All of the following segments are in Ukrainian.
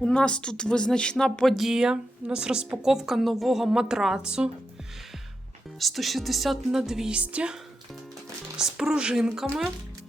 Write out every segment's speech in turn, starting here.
У нас тут визначна подія. У нас розпаковка нового матрацу 160 на 200 з пружинками.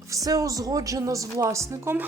Все узгоджено з власником.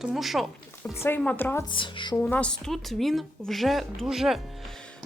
Тому що цей матрац, що у нас тут, він вже дуже,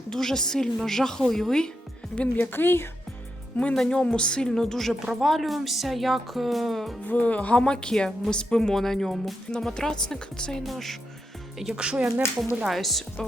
дуже сильно жахливий. Він м'який. Ми на ньому сильно дуже провалюємося, як е, в гамаке ми спимо на ньому. На матрацник цей наш, якщо я не помиляюсь, е,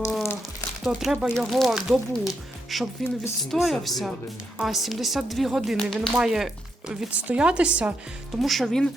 то треба його добу, щоб він відстоявся. А 72 години він має відстоятися, тому що він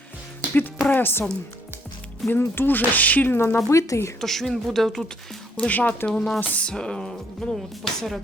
під пресом. Він дуже щільно набитий, тож він буде тут лежати у нас е, ну, посеред,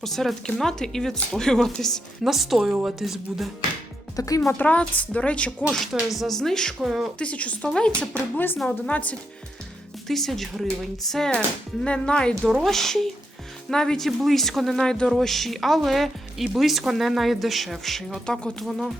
посеред кімнати і відстоюватись. Настоюватись буде. Такий матрац, до речі, коштує за знижкою 1100 лей, це приблизно 11 тисяч гривень. Це не найдорожчий, навіть і близько не найдорожчий, але і близько не найдешевший. Отак от воно.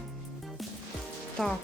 Так.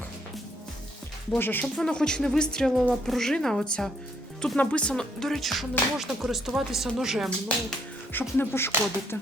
Боже, щоб воно хоч не вистрілила пружина оця. Тут написано, до речі, що не можна користуватися ножем, ну, щоб не пошкодити.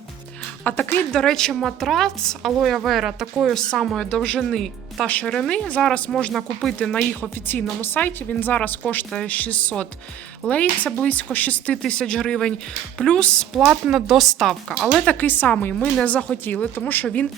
А такий, до речі, матрац алоє вера такої самої довжини та ширини зараз можна купити на їх офіційному сайті. Він зараз коштує 600 лей, це близько 6 тисяч гривень, плюс платна доставка. Але такий самий ми не захотіли, тому що він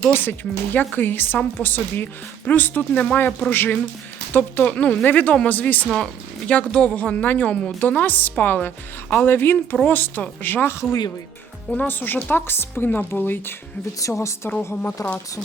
досить м'який сам по собі. Плюс тут немає пружин. Тобто, ну невідомо, звісно, як довго на ньому до нас спали, але він просто жахливий. У нас уже так спина болить від цього старого матрацу,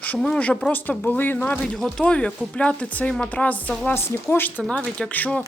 що ми вже просто були навіть готові купляти цей матрац за власні кошти, навіть якщо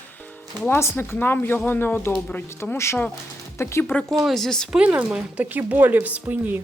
власник нам його не одобрить. Тому що такі приколи зі спинами, такі болі в спині.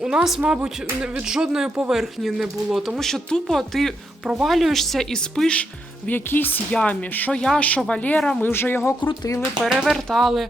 У нас, мабуть, від жодної поверхні не було, тому що тупо ти провалюєшся і спиш в якійсь ямі. Що я, що Валера, ми вже його крутили, перевертали,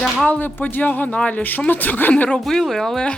лягали по діагоналі. Що ми тільки не робили, але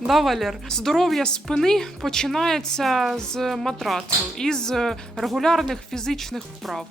да, Валер. Здоров'я спини починається з матрацу і з регулярних фізичних вправ.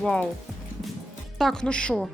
Вау. Так, ну що,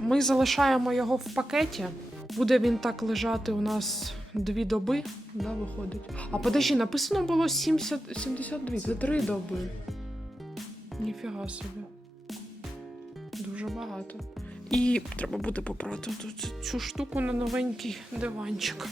ми залишаємо його в пакеті. Буде він так лежати у нас дві доби, да, виходить. А подожди, написано було 70, 72, це три доби. Ніфіга собі. Дуже багато. І треба буде попрати тут цю штуку на новенький диванчик.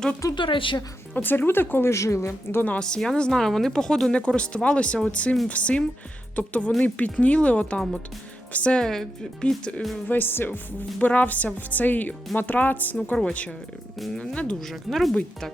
Тут, тут, до речі, оце люди, коли жили до нас, я не знаю, вони, походу, не користувалися оцим всім. Тобто вони пітніли отам от. Все під е, весь вбирався в цей матрац. Ну, коротше, не дуже. Не робіть так.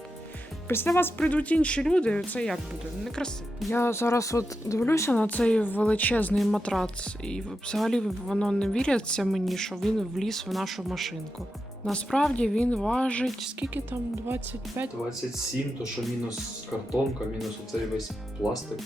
Після вас прийдуть інші люди, це як буде? Некрасиво. Я зараз от дивлюся на цей величезний матрац, і взагалі воно не віриться мені, що він вліз в нашу машинку. Насправді він важить скільки там? 25? 27, то що мінус картонка, мінус оцей весь пластик.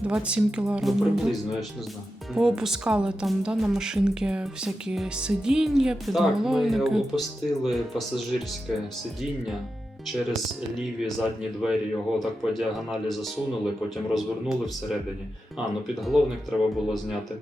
27 кілограм. Ну приблизно, я ж не знаю. Поопускали там да, на машинки всякі сидіння, Так, ми опустили пасажирське сидіння. Через ліві задні двері його так по діагоналі засунули, потім розвернули всередині. А, ну підголовник треба було зняти.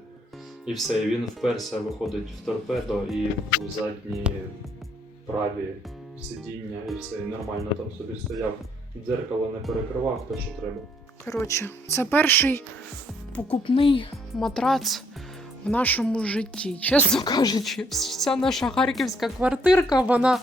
І все, і він вперся, виходить в торпедо і в задні праві сидіння, і все, і нормально там собі стояв. Дзеркало не перекривав, те, що треба. Коротше, це перший покупний матрац в нашому житті. Чесно кажучи, вся наша харківська квартирка, вона,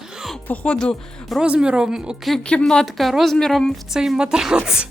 походу, розміром, кімнатка розміром в цей матрац.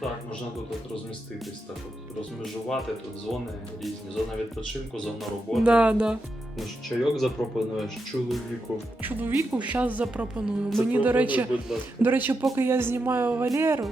Так, можна тут от розміститись, так от розмежувати тут зони різні. Зона відпочинку, зона роботи. Да, да. Ну ж чайок запропонуєш чоловіку. Чоловіку зараз запропоную. Мені, Запропонуй, до речі, будь ласка. До речі, поки я знімаю Валеру,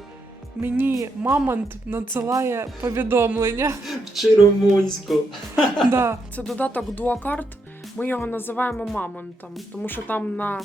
мені мамонт надсилає повідомлення. Вчи румунську. да. Це додаток Дуакарт. Ми його називаємо мамонтом, тому що там на,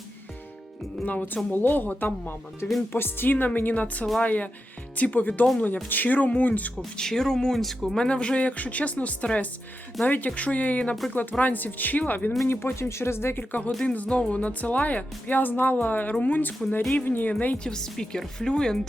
на цьому лого там мамонт. І він постійно мені надсилає ці повідомлення вчи румунську, вчи румунську. У мене вже, якщо чесно, стрес. Навіть якщо я її, наприклад, вранці вчила, він мені потім через декілька годин знову надсилає. Я знала румунську на рівні native speaker, fluent.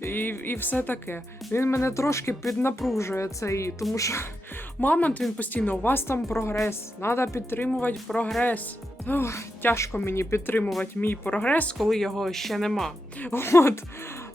І, і все таке. Він мене трошки піднапружує цей, тому що мамонт він постійно, у вас там прогрес, треба підтримувати прогрес. Ох, тяжко мені підтримувати мій прогрес, коли його ще нема. От.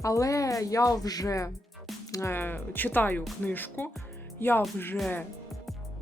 Але я вже е, читаю книжку, я вже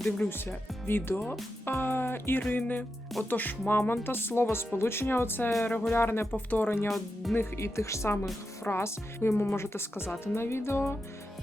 дивлюся відео е, Ірини. Отож, мамонта, слово сполучення, оце регулярне повторення одних і тих ж самих фраз. Ви йому можете сказати на відео,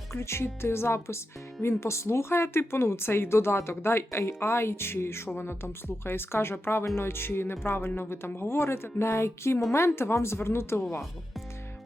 включити запис. Він послухає, типу, ну, цей додаток, да, AI, чи що воно там слухає, і скаже, правильно чи неправильно ви там говорите, на які моменти вам звернути увагу.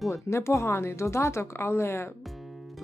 От, непоганий додаток, але,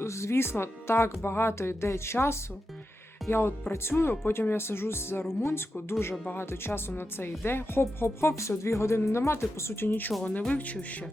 звісно, так багато йде часу. Я от працюю, потім я сажусь за румунську, дуже багато часу на це йде. Хоп-хоп-хоп, все, дві години нема, ти по суті нічого не вивчив ще.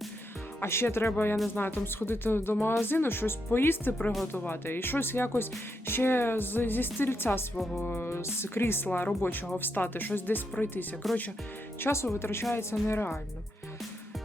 А ще треба, я не знаю, там сходити до магазину, щось поїсти приготувати, і щось якось ще з, зі стільця свого з крісла робочого встати, щось десь пройтися. Коротше, часу витрачається нереально.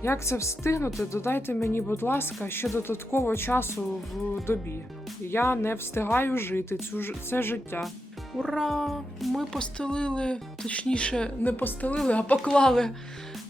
Як це встигнути, додайте мені, будь ласка, ще додатково часу в добі. Я не встигаю жити цю це життя. Ура! Ми постелили, точніше, не постелили, а поклали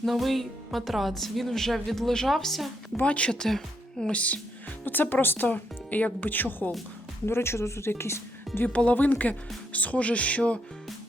новий матрац. Він вже відлежався. Бачите, ось. Ну це просто якби чохол. До речі, тут, тут якісь дві половинки. Схоже, що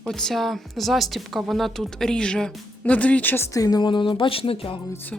оця застіпка, вона тут ріже на дві частини, воно, бач, натягується.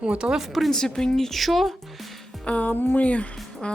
От, але в принципі нічого. Е, Ми е,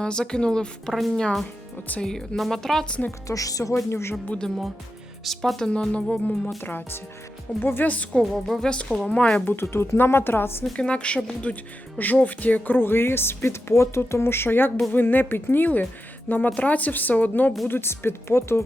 закинули в прання оцей на матрацник, тож сьогодні вже будемо спати на новому матраці. Обов'язково, обов'язково має бути тут на матрацник, інакше будуть жовті круги з-під поту, тому що як би ви не пітніли, на матраці все одно будуть з-під поту.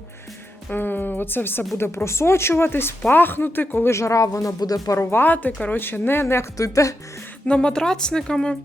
Е, оце все буде просочуватись, пахнути, коли жара воно буде парувати. Коротше, не нехтуйте на матрацниками.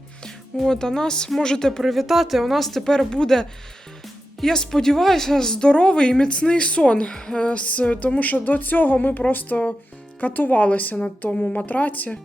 От, а нас можете привітати. У нас тепер буде, я сподіваюся, здоровий і міцний сон. Е, Тому що до цього ми просто катувалися на тому матраці.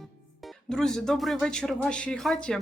Друзі, добрий вечір в вашій хаті.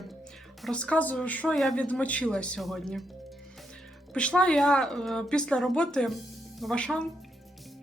Розказую, що я відмочила сьогодні. Пішла я е, після роботи в Ашан,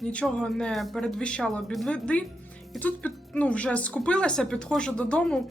нічого не передвіщало біди. І тут під, ну, вже скупилася, підходжу додому,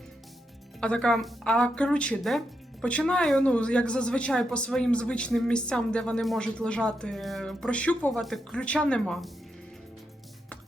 а така, а ключі де? Починаю, ну, як зазвичай, по своїм звичним місцям, де вони можуть лежати, прощупувати, ключа нема.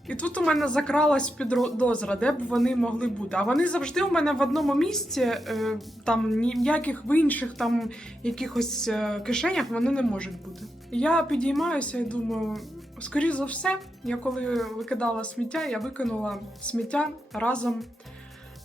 І тут у мене закралась підозра, де б вони могли бути. А вони завжди у мене в одному місці, е, там ніяких в інших там якихось е, кишенях вони не можуть бути. Я підіймаюся і думаю, скоріш за все, я коли викидала сміття, я викинула сміття разом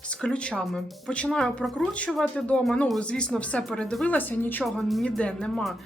з ключами. Починаю прокручувати вдома. Ну, звісно, все передивилася, нічого ніде нема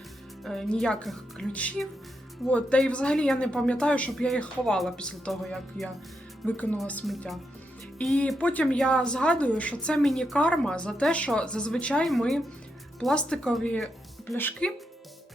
е, ніяких ключів. От, та й взагалі я не пам'ятаю, щоб я їх ховала після того, як я викинула сміття. І потім я згадую, що це мені карма за те, що зазвичай ми пластикові пляшки,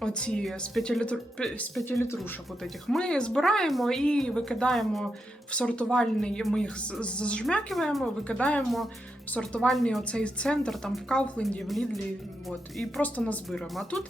оці з 5-літру- з 5-літрушок, от этих, ми збираємо і викидаємо в сортувальний, ми їх зажмякуємо, викидаємо в сортувальний оцей центр, там в Кауфленді, в Лідлі, от, і просто назбираємо. А тут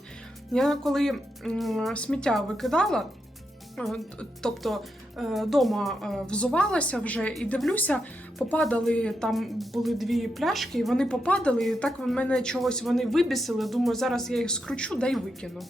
я коли сміття викидала, е, тобто вдома взувалася вже і дивлюся, попадали там були дві пляшки, і вони попадали, і так в мене чогось вони вибісили. Думаю, зараз я їх скручу да й викину.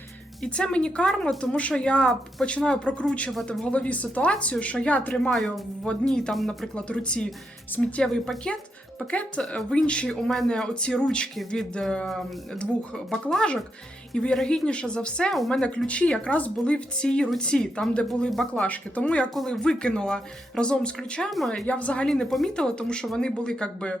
І це мені карма, тому що я починаю прокручувати в голові ситуацію, що я тримаю в одній, там, наприклад, руці сміттєвий пакет. Пакет е, в іншій у мене оці ручки від е, двох баклажок, і вірогідніше за все, у мене ключі якраз були в цій руці, там де були баклажки. Тому я коли викинула разом з ключами, я взагалі не помітила, тому що вони були як би,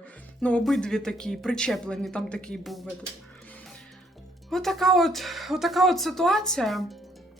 ну, обидві такі причеплені, там такий був этот. Отака от, отака от ситуація.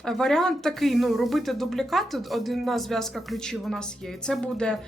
Варіант такий: ну, робити дублікат, одна зв'язка ключів у нас є. І це буде,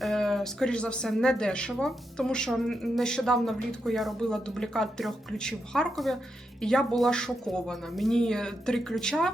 е, скоріш за все, не дешево, тому що нещодавно влітку я робила дублікат трьох ключів в Харкові, і я була шокована. Мені три ключа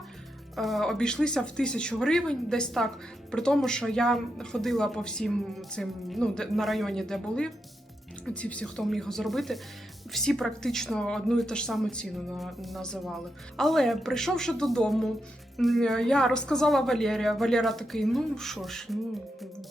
е, обійшлися в тисячу гривень, десь так. При тому, що я ходила по всім цим, ну, де- на районі, де були. Ці всі, хто міг зробити, всі практично одну і ту ж саму ціну на, називали. Але прийшовши додому, я розказала Валерія. Валера такий: ну що ж, ну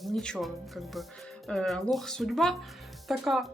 нічого, як би е, лох судьба така.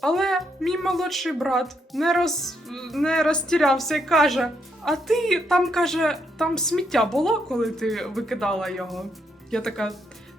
Але мій молодший брат не, роз, не розтірявся і каже: А ти там каже, там сміття було, коли ти викидала його? Я така.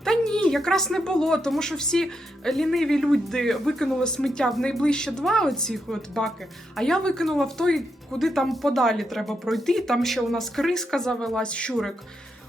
Та ні, якраз не було, тому що всі ліниві люди викинули сміття в найближче два оці от баки, а я викинула в той, куди там подалі треба пройти. Там ще у нас криска завелась, щурик.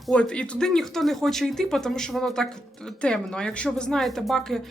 От, і туди ніхто не хоче йти, тому що воно так темно. А якщо ви знаєте баки е,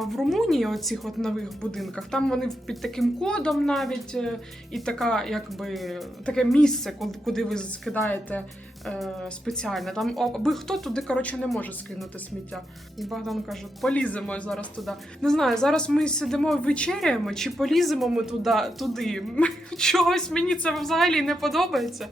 в Румунії, оцих от нових будинках, там вони під таким кодом навіть, е, і така, якби таке місце, куди- ви скидаєте е, спеціально. Там аби хто туди коротше не може скинути сміття. І Богдан каже: поліземо зараз туди. Не знаю, зараз ми сидимо вечеряємо, чи поліземо ми туди, туди. Чогось мені це взагалі не подобається.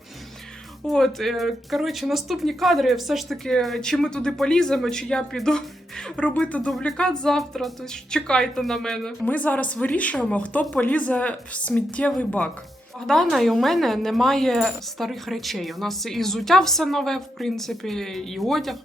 От, е, коротше, наступні кадри все ж таки, чи ми туди поліземо, чи я піду робити дублікат завтра, то чекайте на мене. Ми зараз вирішуємо, хто полізе в сміттєвий бак. Богдана і у мене немає старих речей. У нас і зуття все нове, в принципі, і одяг.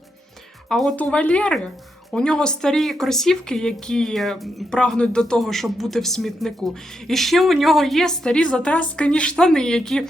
А от у Валєри у нього старі кросівки, які прагнуть до того, щоб бути в смітнику. І ще у нього є старі затраскані штани, які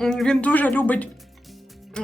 він дуже любить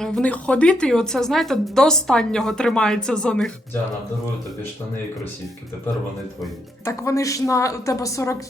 в них ходити. І оце, знаєте, до останнього тримається за них. Діана, дарую тобі штани і кросівки, тепер вони твої. Так вони ж на у тебе 40, е,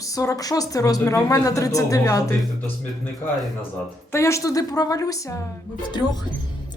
46 Ну, розмір, а в мене недовго 39. ходити до смітника і назад. Та я ж туди провалюся. Ми втрьох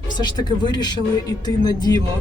все ж таки вирішили йти на діло.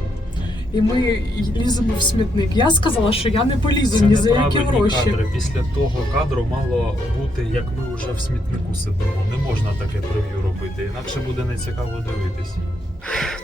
І ми ліземо в смітник. Я сказала, що я не полізу ні за які гроші. кадри. Після того кадру мало бути, як ми вже в смітнику сидимо. Не можна таке прев'ю робити, інакше буде нецікаво дивитись.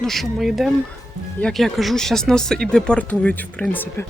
Ну що, ми йдемо? Як я кажу, зараз нас і депортують, в принципі.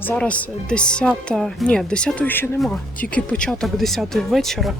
Зараз 10. Ні, 10 ще нема. Тільки початок 10 вечора.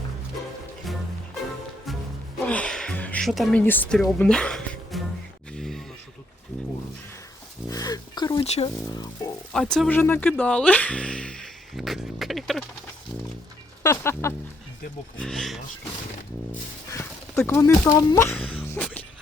Ох, Що там мені стрьомно. Коротше, а це вже накидали. Де? Так вони там.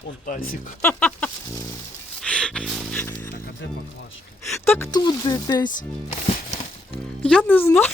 Он тазик. Так, а де баклажка? Так тут де десь. Я не знаю.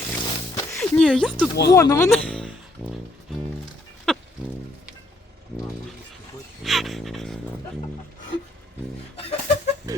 Ні, я тут вон, вони.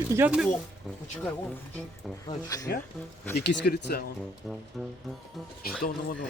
Я не. О, почекай, вон. Значить, є? Якісь. Чи то воно воно?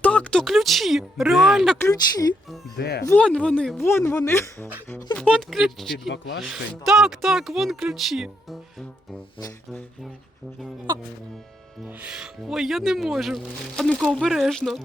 Так, то ключі! Реально ключі! Де? Вон вони, вон вони. Вон ключі. Під баклажкою? Так, так, вон ключі. Ой, я не можу. А ну-ка обережно.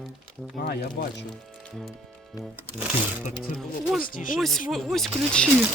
А, я бачу. Так це було Вон, простіше, ось, ніж ось ключі.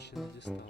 Ще не дістали.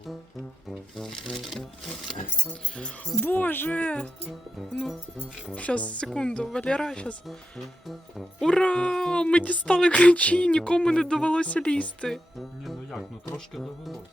Боже! Ну, сейчас, секунду, Валера, сейчас. Ура! Ми дістали ключі, нікому не довелося лізти. Ні, ну як, ну трошки довелося.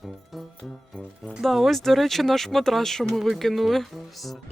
Да, ось, до речі, наш матрас, що ми викинули.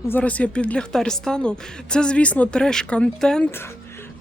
Зараз я під ліхтар стану. Це, звісно, треш-контент.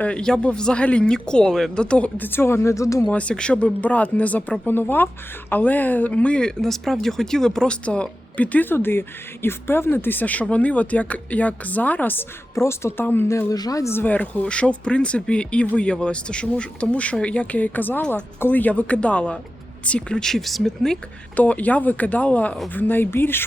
Е, Я би взагалі ніколи до того до цього не додумалась, якщо би брат не запропонував. Але ми насправді хотіли просто піти туди і впевнитися, що вони, от як, як зараз, просто там не лежать зверху, що в принципі і виявилось. Тому, ж- тому що, як я і казала, коли я викидала. Ці ключі в смітник, то я викидала в найбільш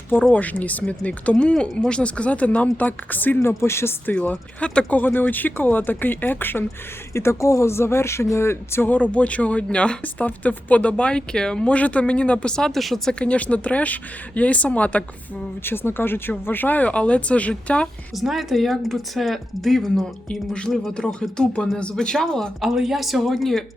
порожній смітник. Тому можна сказати, нам так сильно пощастило. Я такого не очікувала, такий екшен і такого завершення цього робочого дня. Ставте вподобайки. Можете мені написати, що це, звісно, треш. Я і сама так, чесно кажучи, вважаю, але це життя. Знаєте, як би це дивно і, можливо, трохи тупо не звучало, але я сьогодні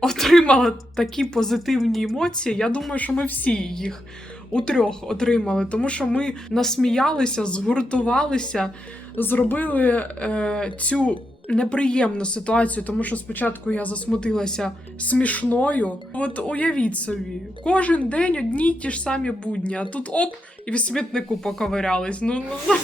отримала такі позитивні емоції. Я думаю, що ми всі їх у трьох отримали, тому що ми насміялися, згуртувалися, зробили е, цю неприємну ситуацію, тому що спочатку я засмутилася смішною. От уявіть собі, кожен день одні й ті ж самі будні, а тут оп, і в смітнику поковирялись. Ну, ну, ну.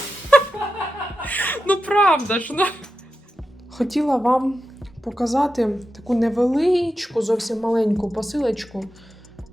ну правда ж. Ну. Хотіла вам показати таку невеличку, зовсім маленьку посилочку,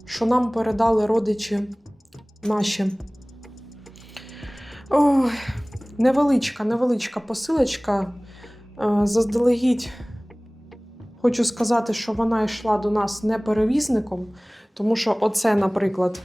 що нам передали родичі наші. Ой, невеличка, невеличка посилочка. Е, Заздалегідь хочу сказати, що вона йшла до нас не перевізником, тому що оце, наприклад,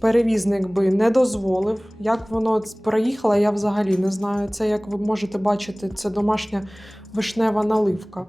перевізник би не дозволив. Як воно проїхало, я взагалі не знаю. Це, як ви можете бачити, це домашня вишнева наливка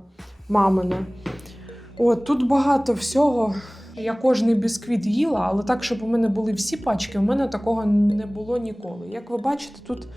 мамина. От тут багато всього. Я кожний бісквіт їла, але так, щоб у мене були всі пачки, у мене такого не було ніколи. Як ви бачите, тут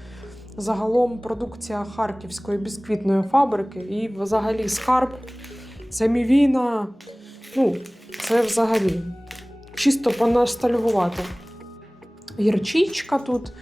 загалом продукція Харківської бісквітної фабрики і взагалі скарб, це мівіна. Ну, це взагалі чисто понастальгувати. Гірчичка тут,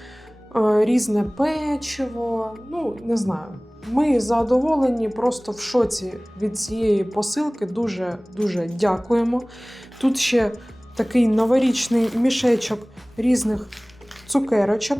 е, різне печиво. Ну, не знаю. Ми задоволені, просто в шоці від цієї посилки. Дуже дуже дякуємо. Тут ще такий новорічний мішечок різних цукерочок.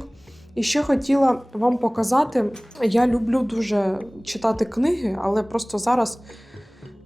І ще хотіла вам показати: я люблю дуже читати книги, але просто зараз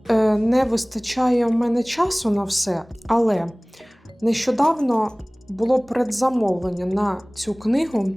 е, не вистачає в мене часу на все. Але нещодавно було предзамовлення на цю книгу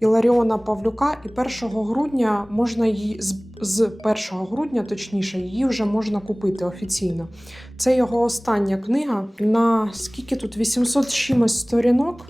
Іларіона Павлюка, і 1 грудня можна її з, з 1 грудня, точніше, її вже можна купити офіційно. Це його остання книга. На скільки тут 800 чимось сторінок.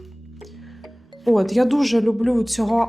От, я дуже люблю цього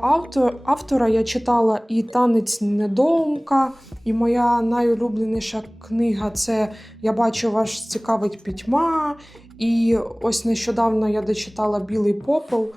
автора. Я читала і Танець недоумка, і моя найулюбленіша книга це Я бачу, вас цікавить пітьма. І ось нещодавно я дочитала Білий попел.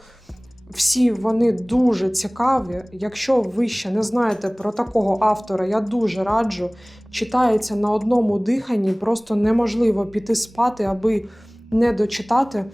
Всі вони дуже цікаві. Якщо ви ще не знаєте про такого автора, я дуже раджу. Читається на одному диханні, просто неможливо піти спати, аби не дочитати.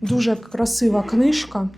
Дуже красива книжка.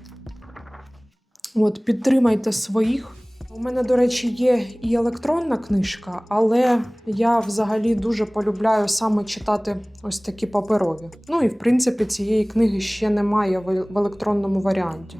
От, підтримайте своїх. У мене, до речі, є і електронна книжка, але я взагалі дуже полюбляю саме читати ось такі паперові. Ну і в принципі цієї книги ще немає в електронному варіанті.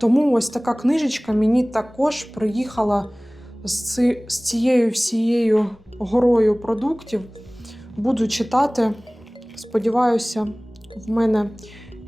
Тому ось така книжечка мені також приїхала з цією всією горою продуктів. Буду читати. Сподіваюся, в мене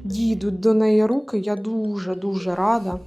дійдуть до неї руки. Я дуже-дуже рада.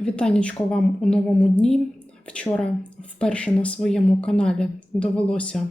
Вітанечко вам у новому дні. Вчора вперше на своєму каналі довелося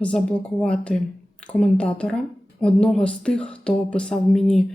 заблокувати коментатора, одного з тих, хто писав мені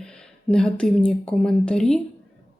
негативні коментарі.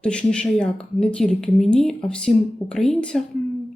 Точніше, як не тільки мені, а всім українцям.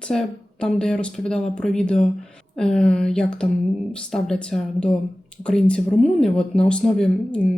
Це там, де я розповідала про відео, е, як там ставляться до українців румуни. От на основі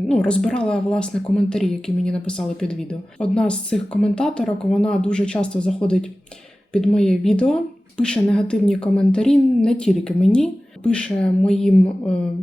ну, розбирала власне коментарі, які мені написали під відео. Одна з цих коментаторок вона дуже часто заходить під моє відео, пише негативні коментарі не тільки мені, пише моїм е,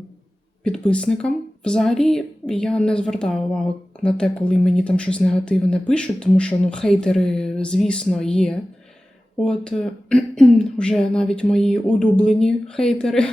підписникам. Взагалі я не звертаю увагу на те, коли мені там щось негативне пишуть, тому що ну, хейтери, звісно, є. От е, вже навіть мої улюблені хейтери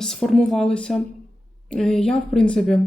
сформувалися. Е, Я, в принципі,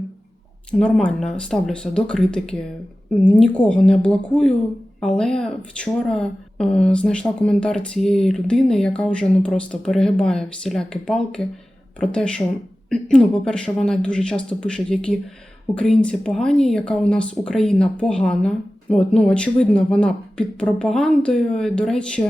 нормально ставлюся до критики, нікого не блокую, але вчора е, знайшла коментар цієї людини, яка вже ну просто перегибає всілякі палки про те, що, ну, по-перше, вона дуже часто пише, які українці погані, яка у нас Україна погана. От, ну, очевидно, вона під пропагандою. До речі,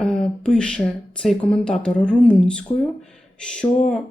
е, пише цей коментатор румунською, що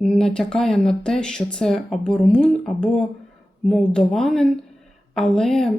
натякає на те, що це або румун, або молдованин. Але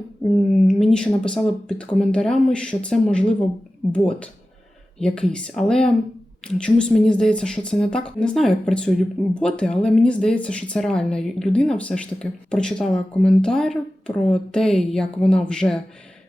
мені ще написали під коментарями, що це можливо бот якийсь. Але чомусь мені здається, що це не так. Не знаю, як працюють боти, але мені здається, що це реальна людина все ж таки. Прочитала коментар про те, як вона вже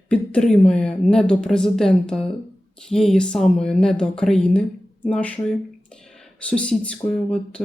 підтримує не до президента тієї самої не до країни нашої сусідської. От, е,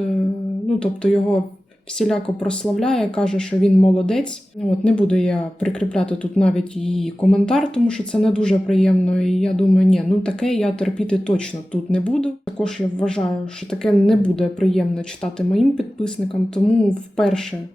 ну, тобто його всіляко прославляє, каже, що він молодець. От не буду я прикріпляти тут навіть її коментар, тому що це не дуже приємно. І я думаю, ні, ну таке я терпіти точно тут не буду. Також я вважаю, що таке не буде приємно читати моїм підписникам, тому вперше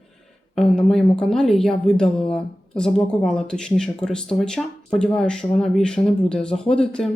е, на моєму каналі я видалила, заблокувала точніше користувача. Сподіваюся, що вона більше не буде заходити,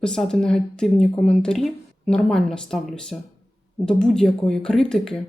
писати негативні коментарі. Нормально ставлюся до будь-якої критики,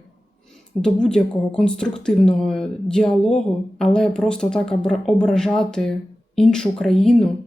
до будь-якого конструктивного діалогу, але просто так ображати іншу країну.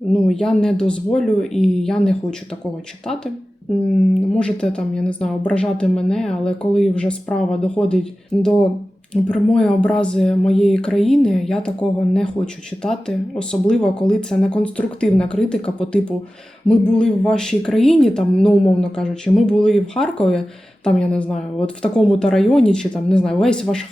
Ну, я не дозволю і я не хочу такого читати. Можете там, я не знаю, ображати мене, але коли вже справа доходить до прямої образи моєї країни, я такого не хочу читати, особливо коли це не конструктивна критика по типу ми були в вашій країні, там, ну умовно кажучи, ми були в Харкові, там я не знаю, от в такому-то районі, чи там не знаю, весь ваш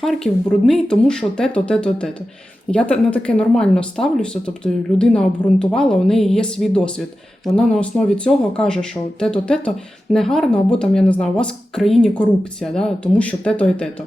Харків брудний, тому що те-то, те-то, те-то. Я на таке нормально ставлюся, тобто людина обґрунтувала, у неї є свій досвід. Вона на основі цього каже, що те-то, те-то негарно, або там, я не знаю, у вас в країні корупція, да, тому що те-то і те-то.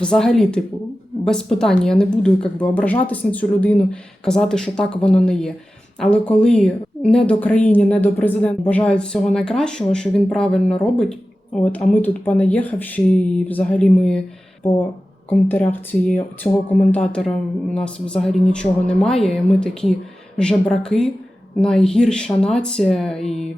Взагалі, типу, без питань я не буду якби, ображатись на цю людину, казати, що так воно не є. Але коли не до країни, не до президента бажають всього найкращого, що він правильно робить, от, а ми тут понаїхавши, і взагалі ми по коментарях цієї, цього коментатора у нас взагалі нічого немає. І ми такі жебраки, найгірша нація, і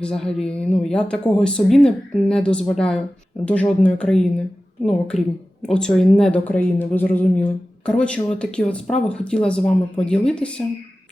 взагалі, ну я такого собі не, не дозволяю до жодної країни, ну окрім оцієї недокраїни, ви зрозуміли. Коротше, от такі от справи хотіла з вами поділитися.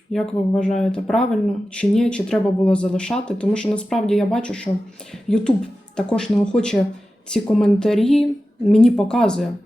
Як ви вважаєте, правильно чи ні, чи треба було залишати? Тому що насправді я бачу, що Ютуб також не охоче ці коментарі мені показує.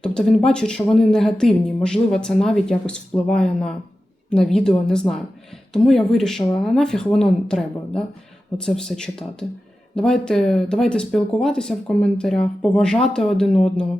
Тобто він бачить, що вони негативні. Можливо, це навіть якось впливає на, на відео, не знаю. Тому я вирішила, а нафіг воно треба, да? оце все читати. Давайте, давайте спілкуватися в коментарях, поважати один одного,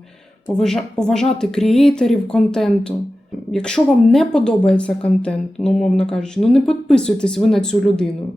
поважати крієйторів контенту. Якщо вам не подобається контент, ну, умовно кажучи, ну не підписуйтесь ви на цю людину.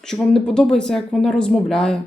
Якщо вам не подобається, як вона розмовляє,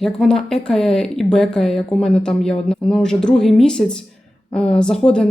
як вона екає і бекає, як у мене там є одна. Вона вже другий місяць е, заходить,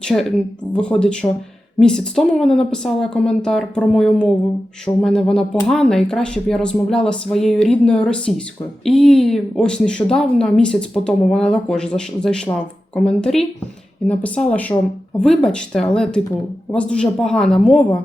че, виходить, що місяць тому вона написала коментар про мою мову, що в мене вона погана, і краще б я розмовляла своєю рідною російською. І ось нещодавно, місяць по тому, вона також зайшла в коментарі і написала, що вибачте, але типу, у вас дуже погана мова,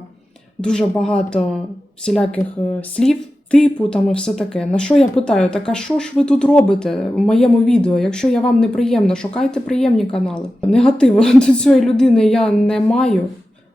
дуже багато всіляких е, слів. Типу там і все таке. На що я питаю? Так а що ж ви тут робите в моєму відео? Якщо я вам неприємна, шукайте приємні канали. Негативу до цієї людини я не маю.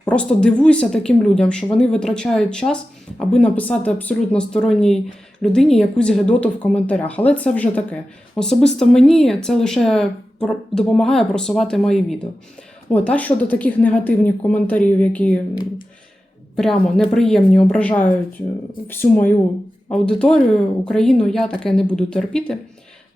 Просто дивуюся таким людям, що вони витрачають час, аби написати абсолютно сторонній людині якусь гедоту в коментарях. Але це вже таке. Особисто мені це лише допомагає просувати мої відео. От, а щодо таких негативних коментарів, які прямо неприємні, ображають е, всю мою аудиторію, Україну, я таке не буду терпіти.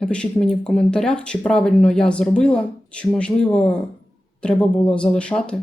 Напишіть мені в коментарях, чи правильно я зробила, чи можливо треба було залишати.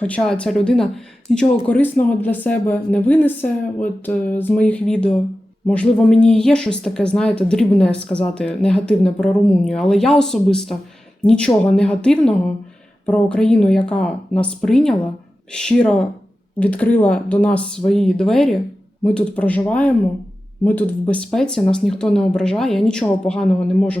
Хоча ця людина нічого корисного для себе не винесе от, е, з моїх відео. Можливо, мені є щось таке, знаєте, дрібне сказати негативне про Румунію, але я особисто нічого негативного про Україну, яка нас прийняла, щиро відкрила до нас свої двері. Ми тут проживаємо, ми тут в безпеці, нас ніхто не ображає. Я нічого поганого не можу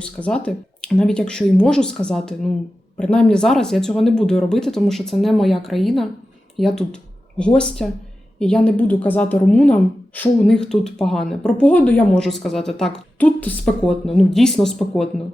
сказати. Навіть якщо і можу сказати, ну принаймні зараз я цього не буду робити, тому що це не моя країна. Я тут гостя, і я не буду казати румунам, що у них тут погане. Про погоду я можу сказати так. Тут спекотно, ну дійсно спекотно.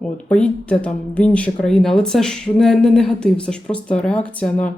От, поїдьте там в інші країни, але це ж не, не негатив, це ж просто реакція на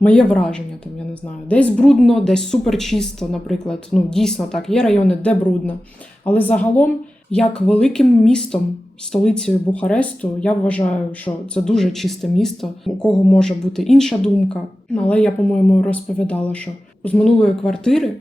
моє враження. Там я не знаю, десь брудно, десь супер чисто, наприклад. Ну дійсно так, є райони, де брудно. Але загалом, як великим містом, столицею Бухаресту, я вважаю, що це дуже чисте місто. У кого може бути інша думка. Але я, по-моєму, розповідала, що з минулої квартири,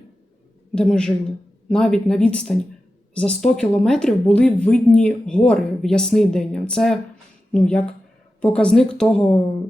де ми жили, навіть на відстань за 100 кілометрів були видні гори в ясний день. Це ну, як показник того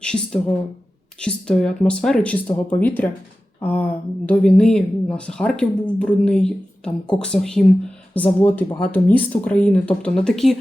чистого, чистої атмосфери, чистого повітря. А до війни у нас Харків був брудний, там Коксохім завод і багато міст України. Тобто на такі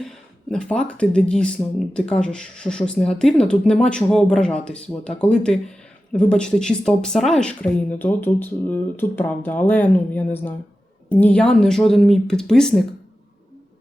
факти, де дійсно ну, ти кажеш, що щось негативне, тут нема чого ображатись. От. А коли ти, вибачте, чисто обсираєш країну, то тут, е, тут правда. Але ну я не знаю. Ні я, ні жоден мій підписник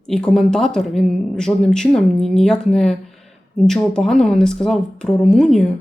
і коментатор він жодним чином ніяк не нічого поганого не сказав про Румунію,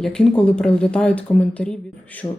як інколи прилітають коментарі, що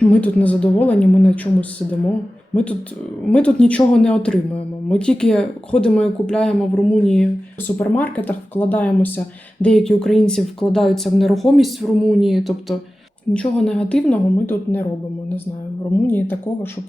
ми тут не задоволені, ми на чомусь сидимо. Ми тут, ми тут нічого не отримуємо. Ми тільки ходимо і купляємо в Румунії в супермаркетах, вкладаємося. Деякі українці вкладаються в нерухомість в Румунії. Тобто нічого негативного ми тут не робимо. Не знаю, в Румунії такого, щоб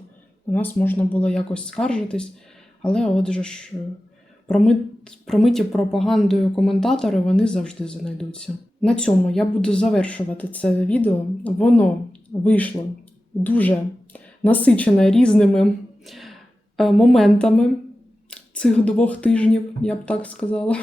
на нас можна було якось скаржитись. Але отже ж, е, промит, промиті пропагандою коментатори вони завжди знайдуться. На цьому я буду завершувати це відео. Воно вийшло дуже насичене різними е, моментами цих двох тижнів, я б так сказала.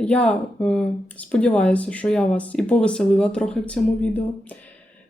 Я е, сподіваюся, що я вас і повеселила трохи в цьому відео.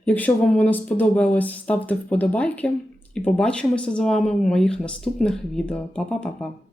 Якщо вам воно сподобалось, ставте вподобайки і побачимося з вами в моїх наступних відео. Па-па-па-па!